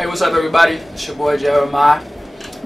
Hey, what's up, everybody? It's your boy Jeremih,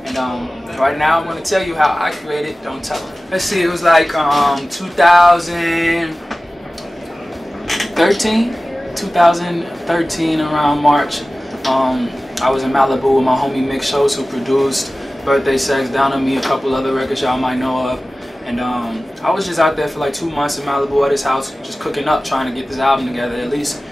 and um, right now I'm going to tell you how I created Don't Tell 'Em. Let's see, it was like um, 2013, 2013 around March. Um, I was in Malibu with my homie Mick Schultz, who produced Birthday Sex, Down on Me, a couple other records y'all might know of. And um, I was just out there for like two months in Malibu at his house, just cooking up, trying to get this album together, at least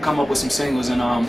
come up with some singles. And um,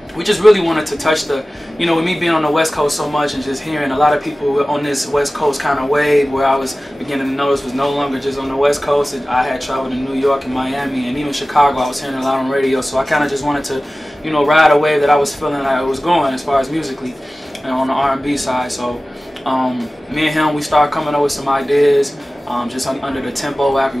we just really wanted to touch the, you know, with me being on the West Coast so much and just hearing a lot of people on this West Coast kind of wave where I was beginning to notice was no longer just on the West Coast. I had traveled to New York and Miami and even Chicago. I was hearing a lot on radio. So I kind of just wanted to, you know, ride a wave that I was feeling like it was going as far as musically and on the R&B side. So um, me and him, we started coming up with some ideas um, just under the Tempo app. We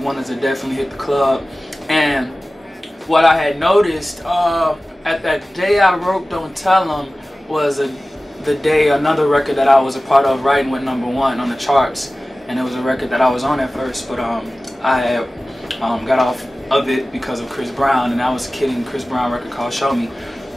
wanted to definitely hit the club. And what I had noticed, uh, at that day I wrote Don't Tell Them was a, the day another record that I was a part of writing with number one on the charts. And it was a record that I was on at first, but um, I um, got off of it because of Chris Brown, and I was Kid Ink Chris Brown record called Show Me.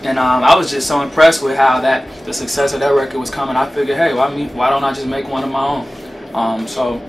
And um, I was just so impressed with how that the success of that record was coming. I figured, hey, why, me, why don't I just make one of my own? Um, so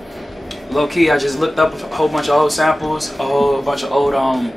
low key, I just looked up a whole bunch of old samples, a whole bunch of old um,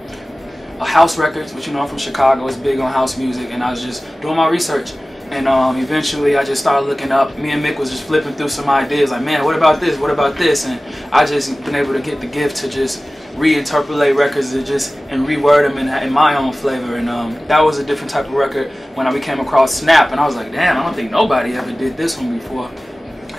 house records, which you know I'm from Chicago, it's big on house music, and I was just doing my research. And um, eventually I just started looking up, me and Mick was just flipping through some ideas, like, man, what about this, what about this? And I just been able to get the gift to just reinterpolate records and just and reword them in, in my own flavor. And um, that was a different type of record when I came across Snap, and I was like, damn, I don't think nobody ever did this one before.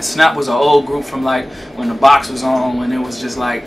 Snap was an old group from like when the box was on, when it was just like,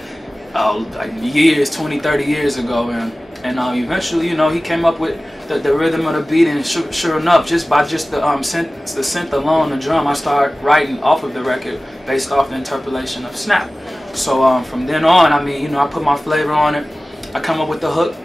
uh, like years, 20, 30 years ago. And and uh, eventually, you know, he came up with the, the rhythm of the beat, and sure, sure, enough, just by just the um synth, the synth alone, the drum, I started writing off of the record based off the interpolation of Snap. So um, from then on, I mean, you know, I put my flavor on it. I come up with the hook,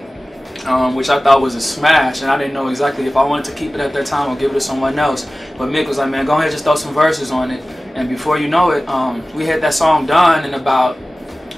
um, which I thought was a smash, and I didn't know exactly if I wanted to keep it at that time or give it to someone else. But Mick was like, man, go ahead, just throw some verses on it. And before you know it, um, we had that song done in about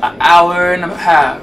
an hour and a half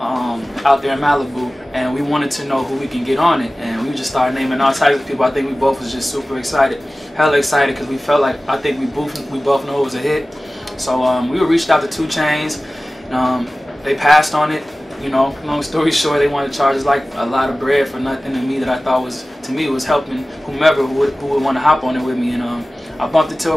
um, out there in Malibu, and we wanted to know who we can get on it, and we just started naming all types of people. I think we both was just super excited, hella excited, because we felt like I think we both we both know it was a hit. So um, we reached out to 2 Chainz. Um, they passed on it. You know, long story short, they wanted to charge us like a lot of bread for nothing to me that I thought was to me was helping whomever who would, who would want to hop on it with me. And um, I bumped into a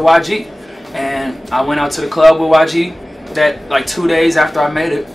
YG, and I went out to the club with YG that like two days after I made it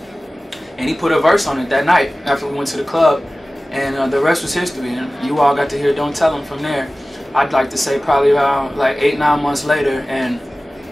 and he put a verse on it that night after we went to the club. And uh, the rest was history. And you all got to hear Don't Tell 'Em from there. I'd like to say probably around like eight nine months later. And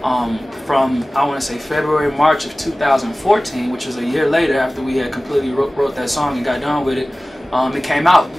um, from i want to say february march of 2014 which was a year later after we had completely wrote, wrote that song and got done with it um, it came out.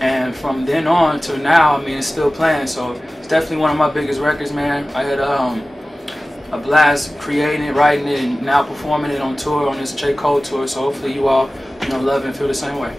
And from then on to now i mean it's still playing. So it's definitely one of my biggest records man. I had um a blast creating it, writing it, and now performing it on tour on this J. Cole tour. So hopefully you all, you know, love and feel the same way.